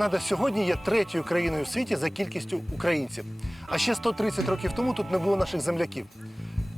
Канада сьогодні є третьою країною в світі за кількістю українців. А ще 130 років тому тут не було наших земляків.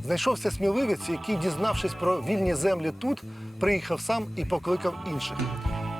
Знайшовся сміливець, який, дізнавшись про вільні землі тут, приїхав сам і покликав інших.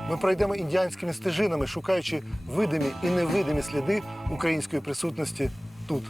Ми пройдемо індіанськими стежинами, шукаючи видимі і невидимі сліди української присутності тут.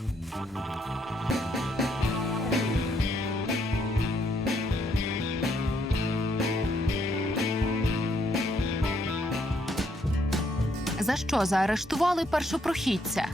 За що заарештували першопрохідця?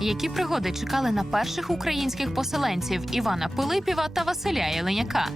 Які пригоди чекали на перших українських поселенців Івана Пилипіва та Василя Єленяка?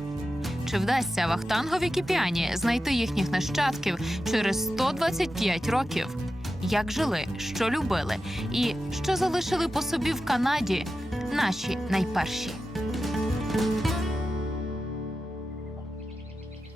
Чи вдасться Вахтангові Кіпіані знайти їхніх нащадків через 125 років? Як жили, що любили, і що залишили по собі в Канаді наші найперші?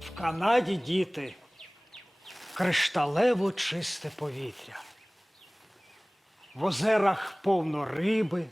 В Канаді діти кришталево чисте повітря. В озерах повно риби,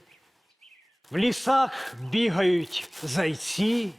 в лісах бігають зайці,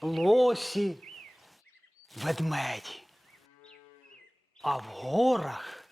лосі, ведмеді. А в горах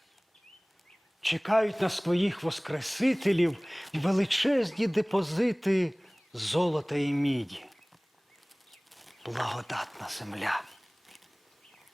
чекають на своїх воскресителів величезні депозити золота і міді. Благодатна земля.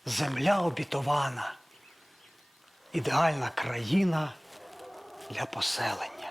Земля обітована. Ідеальна країна для поселення.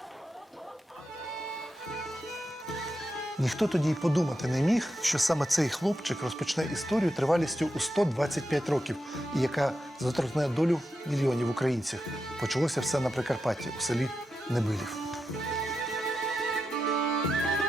Ніхто тоді й подумати не міг, що саме цей хлопчик розпочне історію тривалістю у 125 років, і яка заторкне долю мільйонів українців. Почалося все на Прикарпатті, у селі Небилів.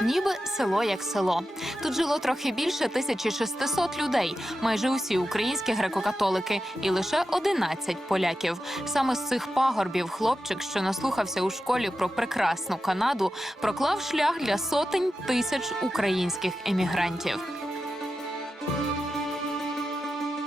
Ніби село як село. Тут жило трохи більше 1600 людей, майже усі українські греко-католики, і лише 11 поляків. Саме з цих пагорбів хлопчик, що наслухався у школі про прекрасну Канаду, проклав шлях для сотень тисяч українських емігрантів.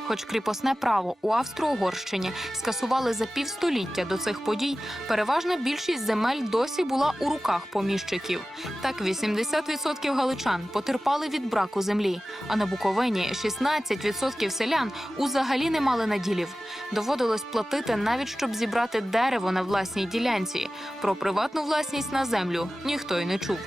Хоч кріпосне право у Австро-Угорщині скасували за півстоліття до цих подій, переважна більшість земель досі була у руках поміщиків. Так, 80% галичан потерпали від браку землі, а на Буковині 16% селян узагалі не мали наділів. Доводилось платити навіть щоб зібрати дерево на власній ділянці. Про приватну власність на землю ніхто й не чув.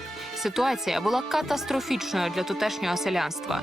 Ситуація була катастрофічною для тутешнього селянства.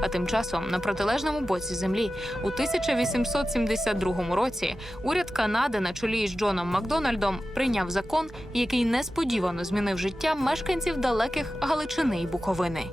А тим часом на протилежному боці землі у 1872 році уряд Канади на чолі з Джоном Макдональдом прийняв закон, який несподівано змінив життя мешканців далеких Галичини і Буковини.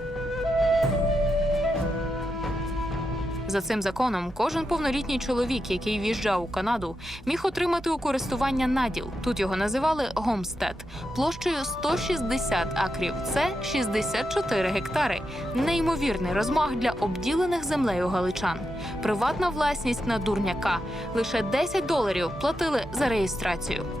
За цим законом кожен повнолітній чоловік, який в'їжджав у Канаду, міг отримати у користування наділ. Тут його називали гомстед площею 160 акрів. Це 64 гектари. Неймовірний розмах для обділених землею галичан. Приватна власність на дурняка. Лише 10 доларів платили за реєстрацію.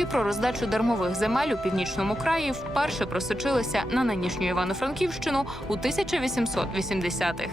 Чутки про роздачу дармових земель у північному краї вперше просочилися на нинішню Івано-Франківщину у 1880-х.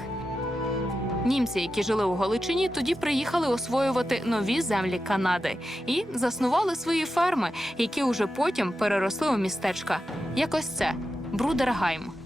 Німці, які жили у Галичині, тоді приїхали освоювати нові землі Канади і заснували свої ферми, які уже потім переросли у містечка. Якось це Брудергайм.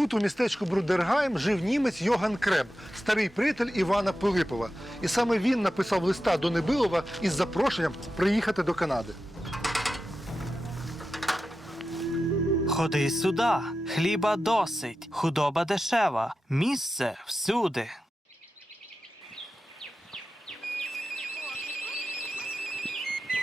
Тут, у містечку Брудергайм, жив німець Йоган Креб, старий приятель Івана Пилипова. І саме він написав листа до Небилова із запрошенням приїхати до Канади. Ходи сюди, хліба досить, худоба дешева, місце всюди.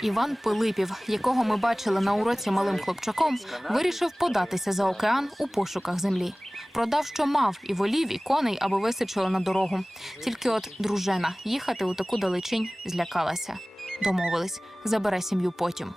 Іван Пилипів, якого ми бачили на уроці малим хлопчаком, вирішив податися за океан у пошуках землі. Продав, що мав, і волів, і коней, аби вистачило на дорогу. Тільки от дружина їхати у таку далечінь злякалася. Домовились, забере сім'ю потім.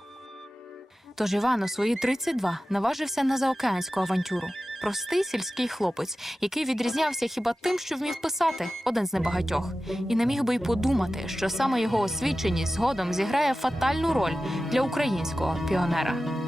Тож Іван у свої 32 наважився на заокеанську авантюру. простий сільський хлопець, який відрізнявся хіба тим, що вмів писати, один з небагатьох, і не міг би й подумати, що саме його освіченість згодом зіграє фатальну роль для українського піонера.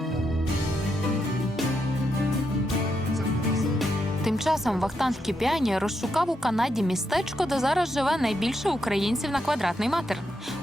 Тим часом Вахтанг Кіпіані розшукав у Канаді містечко, де зараз живе найбільше українців на квадратний метр.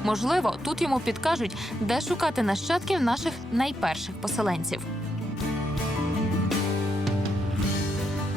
Можливо, тут йому підкажуть, де шукати нащадків наших найперших поселенців.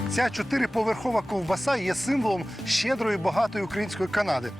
Ця чотириповерхова ковбаса є символом щедрої багатої української Канади.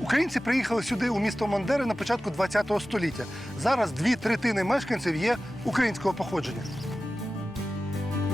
Українці приїхали сюди у місто Мондери на початку ХХ століття. Зараз дві третини мешканців є українського походження.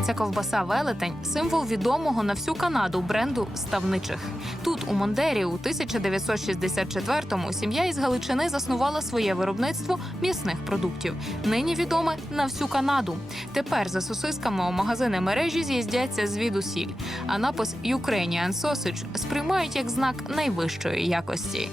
Ця ковбаса велетень символ відомого на всю Канаду бренду ставничих. Тут, у Мондері, у 1964-му сім'я із Галичини заснувала своє виробництво м'ясних продуктів. Нині відоме на всю Канаду. Тепер за сосисками у магазини мережі з'їздяться звідусіль. А напис Ukrainian Sausage сприймають як знак найвищої якості.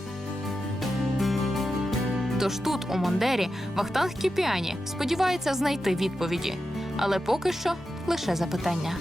Тож тут, у Мондері, Вахтанг Кіпіані сподівається знайти відповіді. Але поки що лише запитання.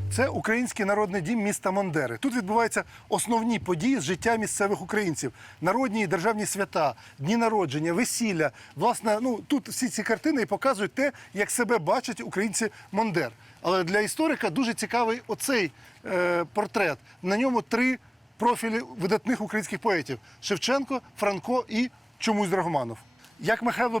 Це український народний дім міста Мондери. Тут відбуваються основні події з життя місцевих українців: народні і державні свята, дні народження, весілля. Власне, ну тут всі ці картини і показують те, як себе бачать українці Мондер. Але для історика дуже цікавий оцей е, портрет. На ньому три профілі видатних українських поетів: Шевченко, Франко і чомусь Драгоманов. Як Михайло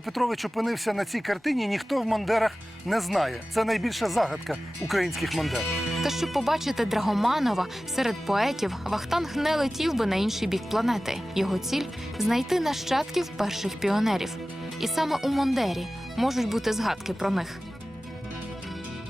Петрович опинився на цій картині, ніхто в Мондерах не знає. Це найбільша загадка українських Мондер. Та щоб побачити Драгоманова серед поетів, Вахтанг не летів би на інший бік планети. Його ціль знайти нащадків перших піонерів. І саме у Мондері можуть бути згадки про них.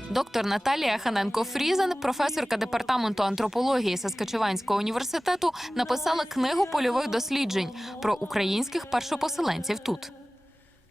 Доктор Наталія Ханенко Фрізен, професорка департаменту антропології Саскачеванського університету, написала книгу польових досліджень про українських першопоселенців тут.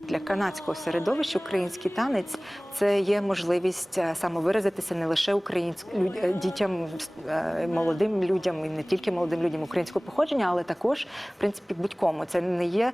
Для канадського середовища український танець це є можливість е, самовиразитися не лише українськ... люд- е, дітям, е, молодим людям і не тільки молодим людям українського походження, але також в принципі будь-кому. Це не є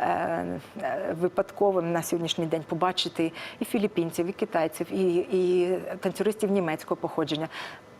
е, випадковим на сьогоднішній день побачити і філіппінців, і китайців, і, і танцюристів німецького походження.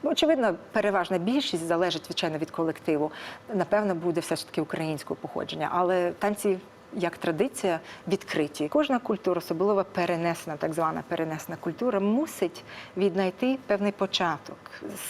Очевидно, переважна більшість залежить звичайно від колективу. Напевно, буде все ж таки українського походження, але танці. Як традиція відкриті. Кожна культура, особливо перенесена, так звана перенесена культура, мусить віднайти певний початок,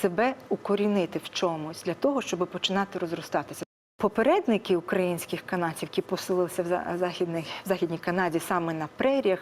себе укорінити в чомусь для того, щоб починати розростатися. Попередники українських канадців, які поселилися в за- західній, в західній Канаді саме на преріях,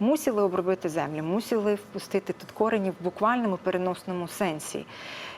мусили обробити землю, мусили впустити тут корені в буквальному переносному сенсі.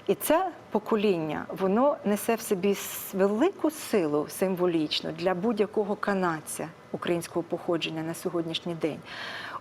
І це покоління воно несе в собі велику силу символічну для будь-якого канадця українського походження на сьогоднішній день.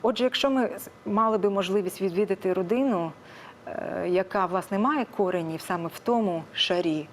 Отже, якщо ми мали би можливість відвідати родину, е, яка власне має коренів саме в тому шарі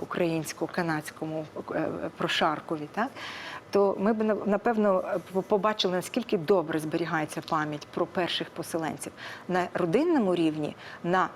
українсько-канадському е, прошаркові, так? то ми б напевно побачили, наскільки добре зберігається пам'ять про перших поселенців на родинному рівні, на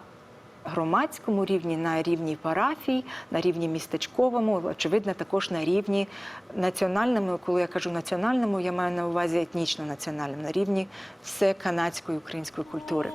громадському рівні, на рівні парафій, на рівні містечковому, очевидно, також на рівні національному. Коли я кажу національному, я маю на увазі етнічно-національному, на рівні всеканадської української культури.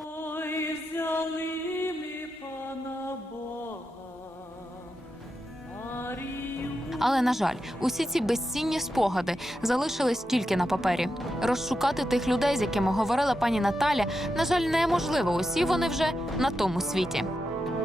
Але на жаль, усі ці безцінні спогади залишились тільки на папері. Розшукати тих людей, з якими говорила пані Наталя, на жаль, неможливо. Усі вони вже на тому світі.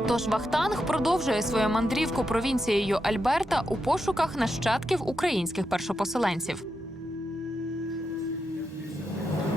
Тож Вахтанг продовжує свою мандрівку провінцією Альберта у пошуках нащадків українських першопоселенців.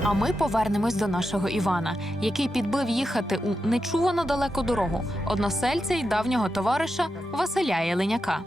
А ми повернемось до нашого Івана, який підбив їхати у нечувано далеку дорогу односельця й давнього товариша Василя Єленяка.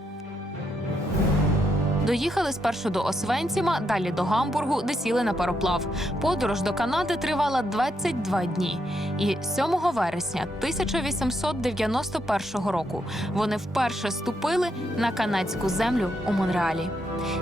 Доїхали спершу до Освенціма, далі до Гамбургу, де сіли на пароплав. Подорож до Канади тривала 22 дні. І 7 вересня 1891 року вони вперше ступили на канадську землю у Монреалі.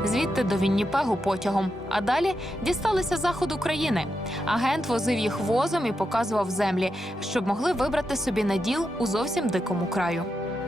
Звідти до Вінніпегу потягом, а далі дісталися заходу країни. Агент возив їх возом і показував землі, щоб могли вибрати собі наділ у зовсім дикому краю.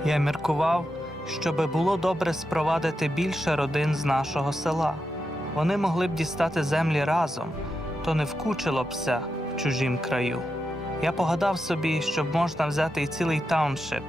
Я міркував, щоби було добре спровадити більше родин з нашого села. Вони могли б дістати землі разом, то не вкучило бся в чужім краю. Я погадав собі, щоб можна взяти і цілий тауншип,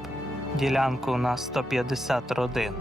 ділянку на 150 родин.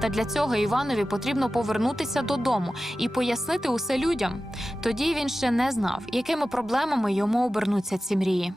Та для цього Іванові потрібно повернутися додому і пояснити усе людям. Тоді він ще не знав, якими проблемами йому обернуться ці мрії.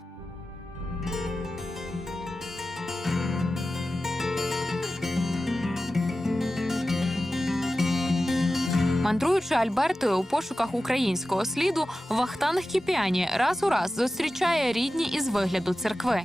Мандруючи Альбертою у пошуках українського сліду, Вахтанг Кіпіані раз у раз зустрічає рідні із вигляду церкви.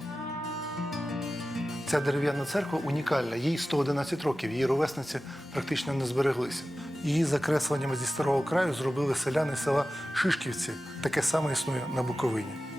Ця дерев'яна церква унікальна, їй 111 років, її ровесниці практично не збереглися. Її закресленнями зі старого краю зробили селяни села Шишківці. Таке саме існує на Буковині.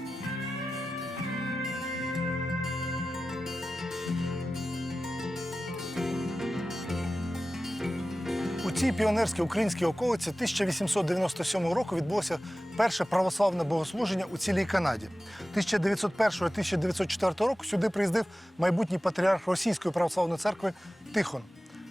Цій піонерській українській околиці 1897 року відбулося перше православне богослуження у цілій Канаді. 1901-1904 року сюди приїздив майбутній патріарх Російської православної церкви Тихон.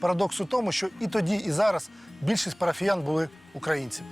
Парадокс у тому, що і тоді, і зараз більшість парафіян були українці.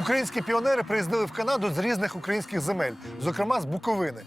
Українські піонери приїздили в Канаду з різних українських земель, зокрема з Буковини.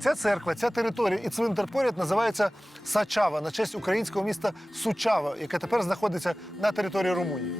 Ця церква, ця територія і цвинтар поряд називається Сачава на честь українського міста Сучава, яке тепер знаходиться на території Румунії.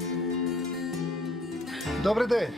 Добрий день.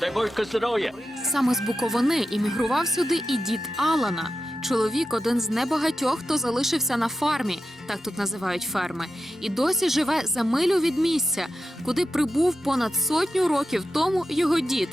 Дай Боже здоров'я. Саме з Буковини іммігрував сюди і дід Алана. Чоловік один з небагатьох, хто залишився на фармі, так тут називають ферми, і досі живе за милю від місця, куди прибув понад сотню років тому його дід.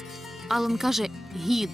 Алан каже гід.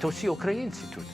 То всі українці тут.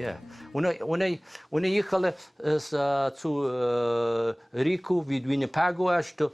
Є. Вони, вони, вони їхали з е, цю е, ріку від Вінніпегу аж до,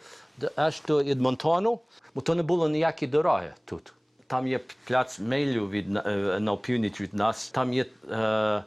аж до Едмонтону, бо то не було ніякі дороги тут. Там є пляц Мейлю від, на- е, північ від нас, там є е,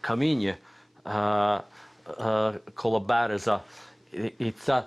каміння е, е, коло береза. І, і ця,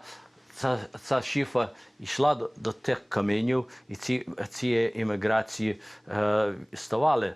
ця, ця шифа йшла до, до тих камінів, і ці, ці імміграції е, ставали.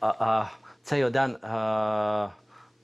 А, а цей один, е,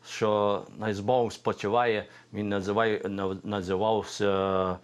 що з Богом спочиває, він називає, називався е,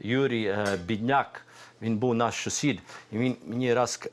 Юрій е, Бідняк. Він був наш сусід, і він мені раз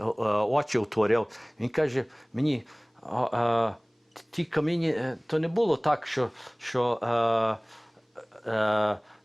очі утворив. Він каже мені, «А, е, ті каміння, то не було так, що, що,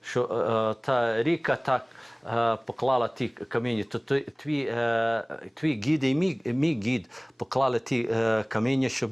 що е, та ріка так е, поклала ті каміння, то твій, е, твій гід і мій, мій гід поклали ті е, каміння, щоб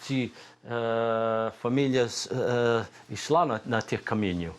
ці е, фамілія е, йшла на, на тих каміннях.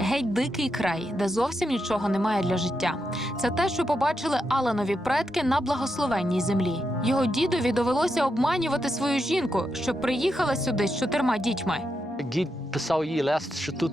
Геть дикий край, де зовсім нічого немає для життя. Це те, що побачили Аланові предки на благословенній землі. Його дідові довелося обманювати свою жінку, що приїхала сюди з чотирма дітьми. Гід писав їй лист, що тут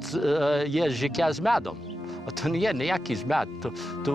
є життя з медом. А то не є ніякий з мед. То, то,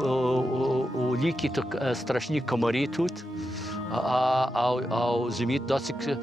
у, у, ліки то страшні комарі тут, а, а, а, у- зимі досить.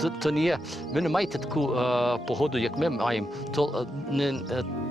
То, то не є. Ви не маєте таку е, погоду, як ми маємо. То не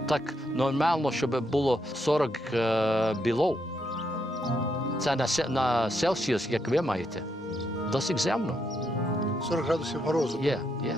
так нормально, щоб було 40 е, білов. Це на, на Цельсіус, як ви маєте. Досить земно. 40 градусів морозу. Є, є.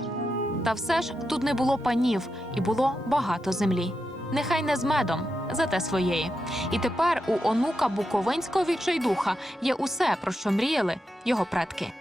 Та все ж тут не було панів і було багато землі. Нехай не з медом, зате своєї. І тепер у онука Буковинського відчайдуха є усе, про що мріяли його предки.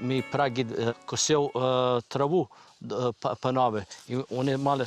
Мій прагід е, косив е, траву па- панове, і вони мали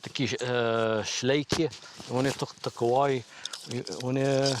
такі е, шлейки, вони так, такової, і вони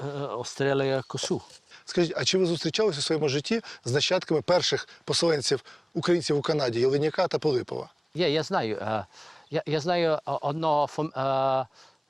е, остріли косу. Скажіть, а чи ви зустрічалися у своєму житті з нащадками перших поселенців українців у Канаді Єленяка та Пилипова? Є, я знаю. е, Я, я знаю одну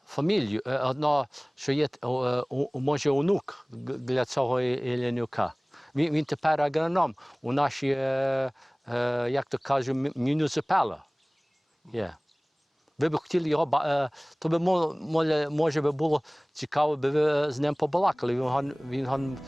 фамілію, е, одно, що є е, може онук для цього Єленюка. Він, він тепер агроном у нашій, е, е, як то кажуть, мю- муніципалі. Ви б хотіли його, е, то би мо- може, би було цікаво, би ви з ним побалакали. Він, він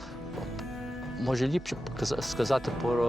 може ліпше сказати про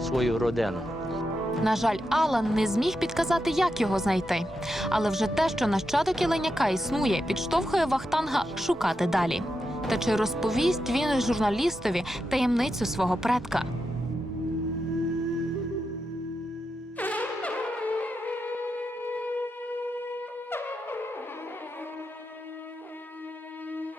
е, свою родину. На жаль, Алан не зміг підказати, як його знайти. Але вже те, що нащадок Єленяка існує, підштовхує Вахтанга шукати далі. Та чи розповість він журналістові таємницю свого предка?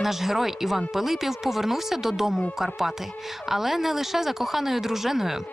Наш герой Іван Пилипів повернувся додому у Карпати, але не лише за коханою дружиною.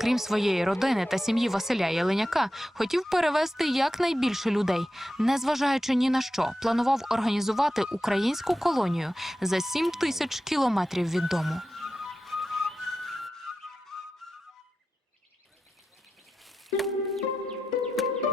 Крім своєї родини та сім'ї Василя Яленяка, хотів перевезти якнайбільше людей, незважаючи ні на що, планував організувати українську колонію за 7 тисяч кілометрів від дому.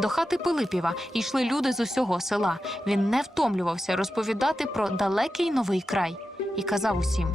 До хати Пилипіва йшли люди з усього села. Він не втомлювався розповідати про далекий новий край і казав усім.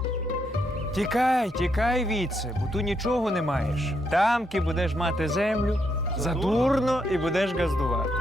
Тікай, тікай віце, бо тут нічого не маєш. Тамки будеш мати землю, задурно і будеш газдувати.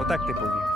Отак ти повів.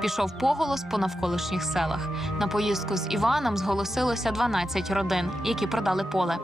Пішов поголос по навколишніх селах. На поїздку з Іваном зголосилося 12 родин, які продали поле.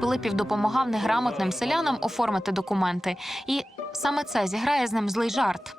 Пилипів допомагав неграмотним селянам оформити документи, і саме це зіграє з ним злий жарт.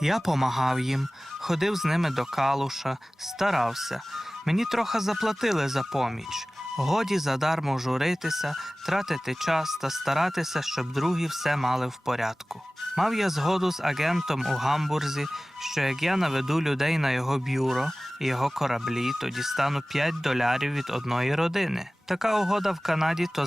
Я помагав їм, ходив з ними до калуша, старався. Мені трохи заплатили за поміч. Годі задармо журитися, тратити час та старатися, щоб другі все мали в порядку. Мав я згоду з агентом у Гамбурзі, що як я наведу людей на його бюро і його кораблі, то дістану 5 долярів від одної родини. Така угода в Канаді то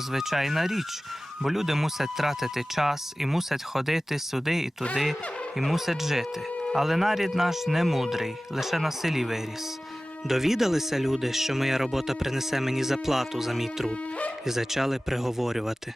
звичайна річ, бо люди мусять тратити час і мусять ходити сюди і туди, і мусять жити. Але нарід наш не мудрий, лише на селі виріс. Довідалися люди, що моя робота принесе мені заплату за мій труд, і зачали приговорювати.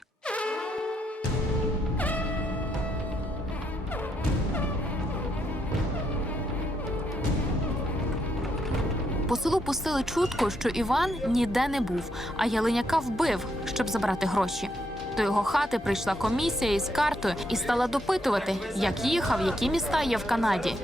По селу пустили чутку, що Іван ніде не був, а Яленяка вбив, щоб забрати гроші. До його хати прийшла комісія із картою і стала допитувати, як їхав, які міста є в Канаді.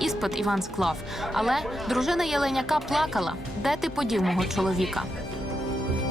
Іспит Іван склав, але дружина Яленяка плакала, де ти подів мого чоловіка.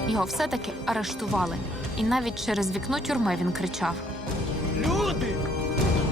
Його все-таки арештували, і навіть через вікно тюрми він кричав. Люди!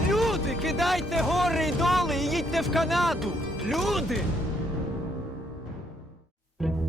Люди, кидайте гори і доли і їдьте в Канаду! Люди!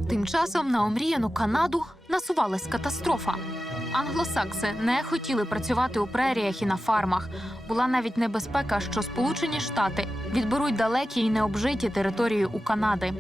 Тим часом на омріяну Канаду насувалась катастрофа. Англосакси не хотіли працювати у преріях і на фармах. Була навіть небезпека, що Сполучені Штати відберуть далекі і необжиті території у Канади.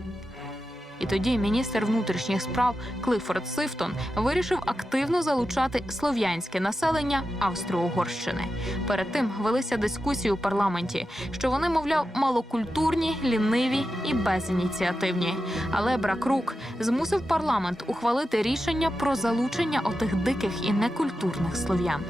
І тоді міністр внутрішніх справ Клифорд Сифтон вирішив активно залучати слов'янське населення Австро-Угорщини. Перед тим велися дискусії у парламенті, що вони, мовляв, малокультурні, ліниві і безініціативні. Але брак рук змусив парламент ухвалити рішення про залучення отих диких і некультурних слов'ян.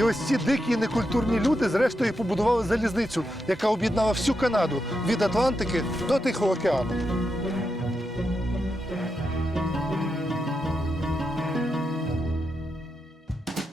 І ось ці дикі некультурні люди, зрештою, побудували залізницю, яка об'єднала всю Канаду від Атлантики до Тихого океану.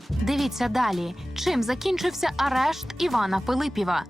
Дивіться далі, чим закінчився арешт Івана Пилипіва.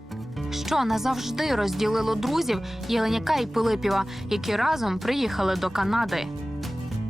Що назавжди розділило друзів Єленяка і Пилипіва, які разом приїхали до Канади.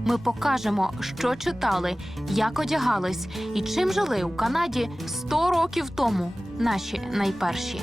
Ми покажемо, що читали, як одягались і чим жили у Канаді 100 років тому наші найперші.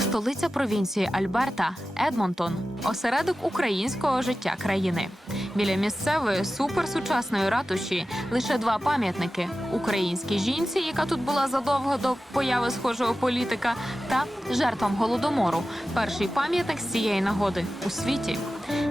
Столиця провінції Альберта Едмонтон осередок українського життя країни. Біля місцевої суперсучасної ратуші лише два пам'ятники: українській жінці, яка тут була задовго до появи схожого політика, та жертвам голодомору. Перший пам'ятник з цієї нагоди у світі.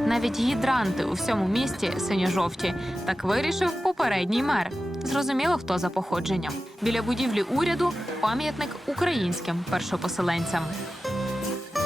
Навіть гідранти у всьому місті синьо-жовті. Так вирішив попередній мер. Зрозуміло, хто за походженням. Біля будівлі уряду пам'ятник українським першопоселенцям.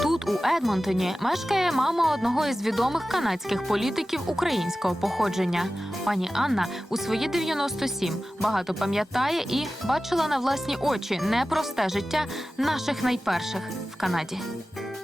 Тут, у Едмонтоні, мешкає мама одного із відомих канадських політиків українського походження. Пані Анна у свої 97 багато пам'ятає і бачила на власні очі непросте життя наших найперших в Канаді.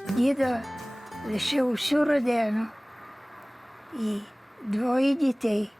Дідо лишив всю родину і двоє дітей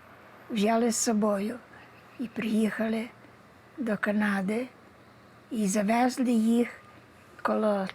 взяли з собою і приїхали до Канади і завезли їх коло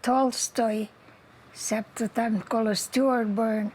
Толстой, себто там коло Стюартборн,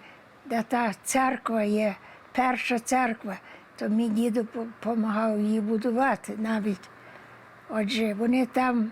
де та церква є, перша церква, то мій дідо допомагав її будувати навіть. Отже, вони там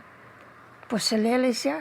поселилися,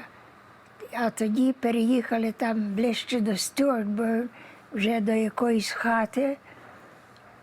а тоді переїхали там ближче до Стюартборн, вже до якоїсь хати,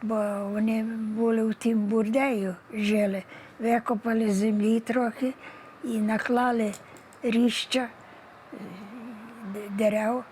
бо вони були в тім бурдею, жили, викопали землі трохи і наклали ріща е, дерев,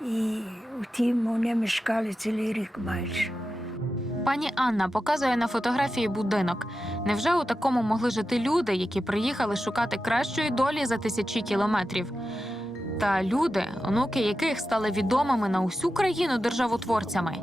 і в тім вони мешкали цілий рік майже. Пані Анна показує на фотографії будинок. Невже у такому могли жити люди, які приїхали шукати кращої долі за тисячі кілометрів? Та люди, онуки яких стали відомими на усю країну державотворцями.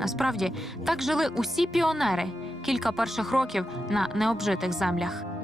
Насправді так жили усі піонери кілька перших років на необжитих землях.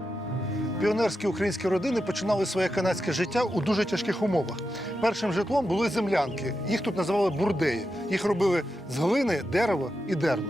Піонерські українські родини починали своє канадське життя у дуже тяжких умовах. Першим житлом були землянки. Їх тут називали бурдеї. Їх робили з глини, дерева і дерна.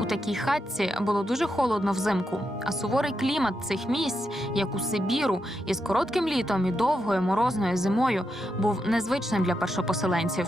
У такій хатці було дуже холодно взимку, а суворий клімат цих місць, як у Сибіру, із коротким літом і довгою морозною зимою, був незвичним для першопоселенців.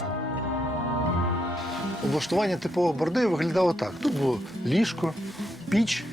Облаштування типового бордею виглядало так: тут було ліжко, піч,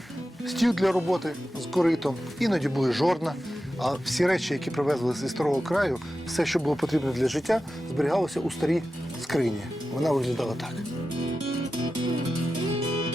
стіл для роботи з коритом, іноді були жорна. А всі речі, які привезли зі старого краю, все, що було потрібно для життя, зберігалося у старій скрині. Вона виглядала так.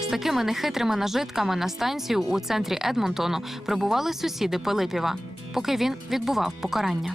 З такими нехитрими нажитками на станцію у центрі Едмонтону прибували сусіди Пилипіва, поки він відбував покарання.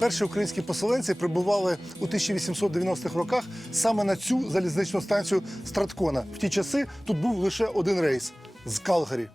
Перші українські поселенці прибували у 1890-х роках саме на цю залізничну станцію Страткона. В ті часи тут був лише один рейс з Калгарі.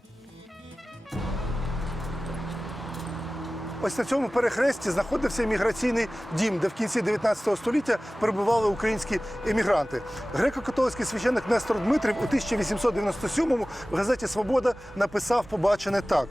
Ось на цьому перехресті знаходився імміграційний дім, де в кінці 19 століття перебували українські емігранти. Греко-католицький священник Нестор Дмитрів у 1897-му в газеті Свобода написав побачене так.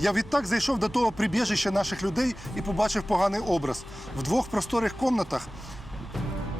Я відтак зайшов до того прибіжища наших людей і побачив поганий образ. В двох просторих комнатах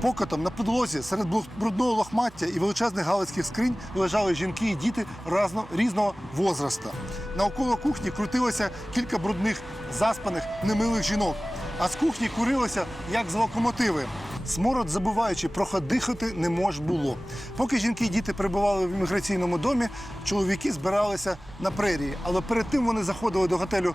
покотом на підлозі серед брудного лохмаття і величезних галицьких скринь лежали жінки і діти разно, різного возраста. Навколо кухні крутилося кілька брудних, заспаних, немилих жінок, а з кухні курилося, як з локомотиви. Смород, забуваючи, проходихати не мож було. Поки жінки і діти перебували в імміграційному домі, чоловіки збиралися на прерії, але перед тим вони заходили до готелю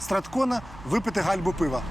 Страткона випити гальбу пива.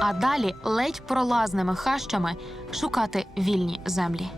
А далі ледь пролазними хащами шукати вільні землі.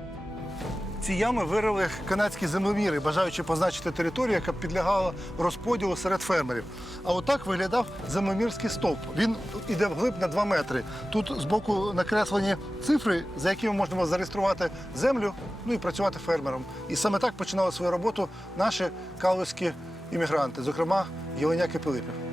Ці ями вирили канадські землеміри, бажаючи позначити територію, яка підлягала розподілу серед фермерів. А отак виглядав землемірський стовп. Він іде вглиб на 2 метри. Тут збоку накреслені цифри, за якими можна зареєструвати землю, ну і працювати фермером. І саме так починали свою роботу наші калузькі іммігранти, зокрема Єленяк і Пилипів.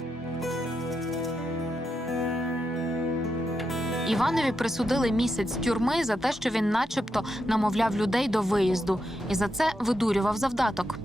Іванові присудили місяць тюрми за те, що він, начебто, намовляв людей до виїзду, і за це видурював завдаток.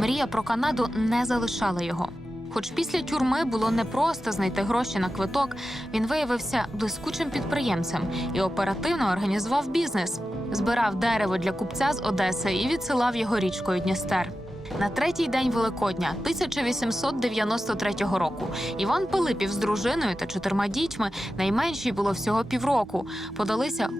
Мрія про Канаду не залишала його. Хоч після тюрми було непросто знайти гроші на квиток, він виявився блискучим підприємцем і оперативно організував бізнес. Збирав дерево для купця з Одеси і відсилав його річкою Дністер. На третій день Великодня 1893 року Іван Пилипів з дружиною та чотирма дітьми, найменшій було всього півроку, подалися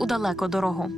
у далеку дорогу.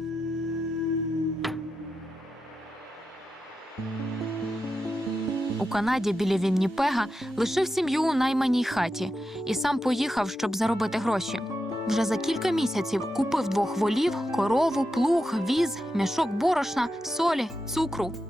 У Канаді біля Вінніпега лишив сім'ю у найманій хаті і сам поїхав, щоб заробити гроші. Вже за кілька місяців купив двох волів, корову, плуг, віз, мішок борошна, солі, цукру.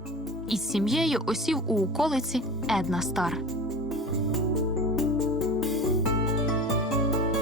Із сім'єю осів у околиці Една Стар.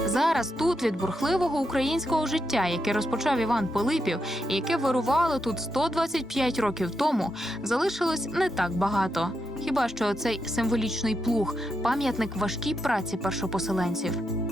Зараз тут від бурхливого українського життя, яке розпочав Іван Пилипів, і яке вирувало тут 125 років тому, залишилось не так багато. Хіба що цей символічний плуг пам'ятник важкій праці першопоселенців.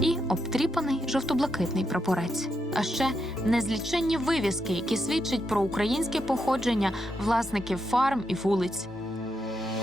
І обтріпаний жовто-блакитний прапорець. А ще незліченні вивіски, які свідчать про українське походження власників фарм і вулиць.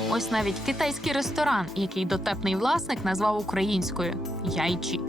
Ось навіть китайський ресторан, який дотепний власник назвав українською яйчі.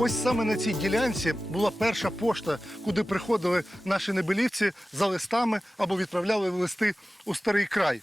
Ось саме на цій ділянці була перша пошта, куди приходили наші небелівці за листами або відправляли листи у старий край.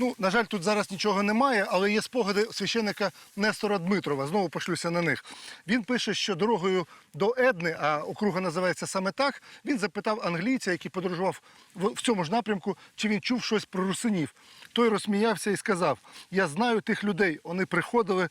Ну, на жаль, тут зараз нічого немає, але є спогади священника Нестора Дмитрова. Знову пошлюся на них. Він пише, що дорогою до Едни, а округа називається саме так, він запитав англійця, який подорожував в, цьому ж напрямку, чи він чув щось про русинів. Той розсміявся і сказав: Я знаю тих людей, вони приходили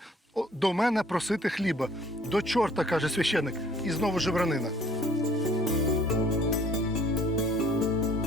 до мене просити хліба. До чорта, каже священник, і знову жебранина.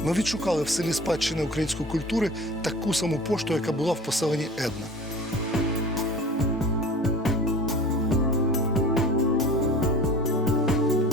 Ми відшукали в селі спадщини української культури таку саму пошту, яка була в поселенні Една.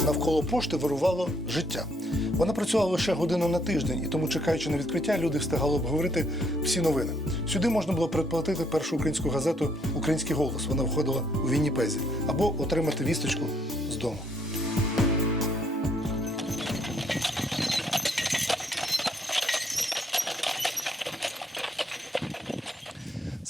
Навколо пошти вирувало життя. Вона працювала лише годину на тиждень, і тому, чекаючи на відкриття, люди встигали обговорити всі новини. Сюди можна було предплатити першу українську газету Український голос. Вона виходила у Вінніпезі, або отримати вісточку з дому.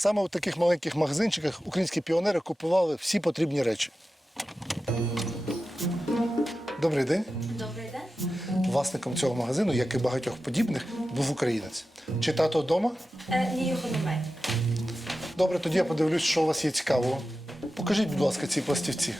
Саме у таких маленьких магазинчиках українські піонери купували всі потрібні речі. Добрий день. Добрий день. Власником цього магазину, як і багатьох подібних, був українець. Чи тато вдома? Е, ні, його немає. Добре, тоді я подивлюсь, що у вас є цікавого. Покажіть, будь ласка, ці пластівці.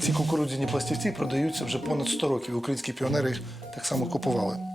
Ці кукурудзяні пластівці продаються вже понад 100 років. Українські піонери їх так само купували.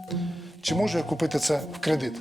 Чи можу я купити це в кредит?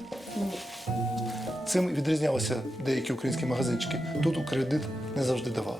Цим відрізнялися деякі українські магазинчики. Тут у кредит не завжди давали.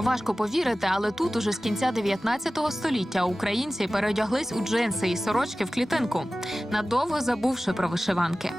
Важко повірити, але тут уже з кінця 19 століття українці переодяглись у джинси і сорочки в клітинку, надовго забувши про вишиванки.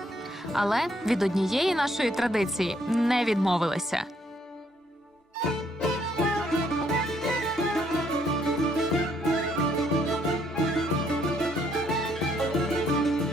Але від однієї нашої традиції не відмовилися.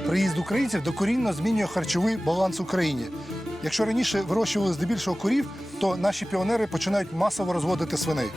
Приїзд українців докорінно змінює харчовий баланс в Україні. Якщо раніше вирощували здебільшого корів, то наші піонери починають масово розводити свиней.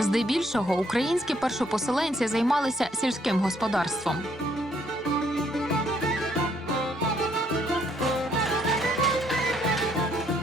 Здебільшого українські першопоселенці займалися сільським господарством.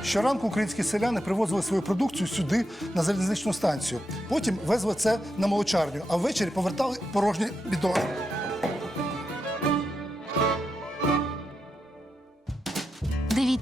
Щоранку українські селяни привозили свою продукцію сюди на залізничну станцію. Потім везли це на молочарню, а ввечері повертали порожні бідони.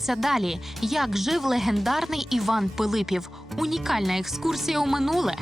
Дивіться далі, як жив легендарний Іван Пилипів. Унікальна екскурсія у минуле.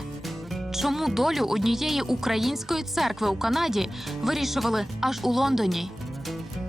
Чому долю однієї української церкви у Канаді вирішували аж у Лондоні?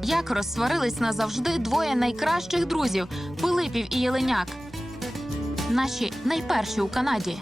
Як розсварились назавжди двоє найкращих друзів Пилипів і Єленяк? Наші найперші у Канаді.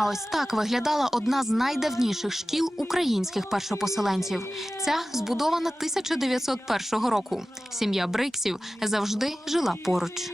А ось так виглядала одна з найдавніших шкіл українських першопоселенців. Ця збудована 1901 року. Сім'я Бриксів завжди жила поруч.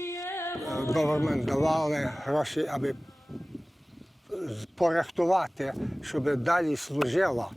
Government давали гроші, аби порахувати, щоб далі служила.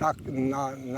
Так на, на